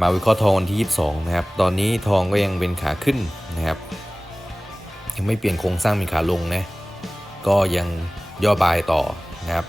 มาวิเคราะห์ทองวันที่ 22 นะครับ ตอนนี้ทองก็ยังเป็นขาขึ้นนะครับ ยังไม่เปลี่ยนโครงสร้างเป็นขาลงนะ ก็ยังย่อบายต่อนะครับ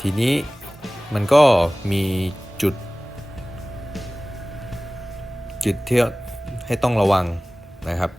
ทีนี้มันก็มีจุด จุดที่ให้ต้องระวังนะครับ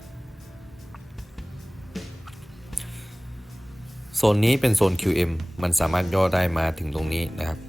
โซนนี้เป็นโซน QM มันสามารถย่อได้มาถึงตรงนี้นะครับ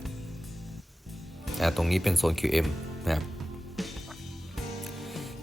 อ่าตรงนี้เป็นโซน QM นะครับ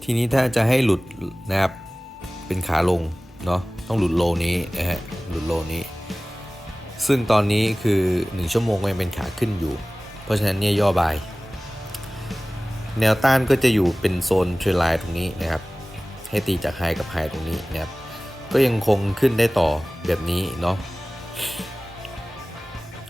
ทีนี้ถ้าจะให้หลุดนะครับเป็นขาลงเนาะต้องหลุดโลนี้นะฮะหลุดโลนี้ ซึ่งตอนนี้คือ 1 ชั่วโมงยังเป็นขาขึ้นอยู่ เพราะฉะนั้นเนี่ยย่อบาย แนวต้านก็จะอยู่เป็นโซนเทรลไลน์ตรงนี้นะครับ ให้ตีจากไฮกับไฮตรงนี้นะครับ ก็ยังคงขึ้นได้ต่อแบบนี้เนาะ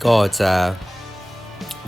ก็จะ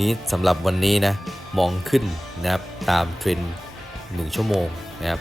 นี้สำหรับวันนี้นะมองขึ้นนะครับตามเทรนด์1ชั่วโมงนะครับ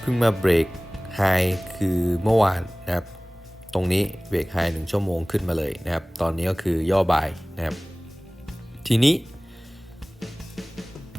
เพิ่งมาเบรกไฮคือเมื่อวานนะครับตรงนี้เบรกไฮ1ชั่วโมงขึ้นมาเลยนะครับตอนนี้ก็คือย่อบายนะครับทีนี้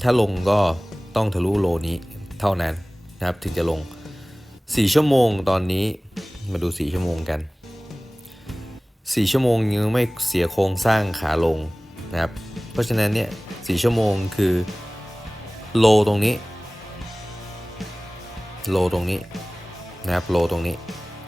ถ้าลงก็ต้องทะลุโลนี้เท่านั้นนะครับถึงจะลง 4 ชั่วโมงตอนนี้มาดู 4 ชั่วโมงกัน 4 ชั่วโมงยังไม่เสียโครงสร้างขาลงนะครับ เพราะฉะนั้นเนี่ย4ชั่วโมงคือโลตรงนี้ โลตรงนี้นะครับโลตรงนี้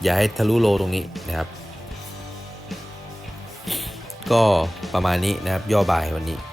อย่าให้ทะลุโลตรงนี้นะครับ ก็ประมาณนี้นะครับย่อบายวันนี้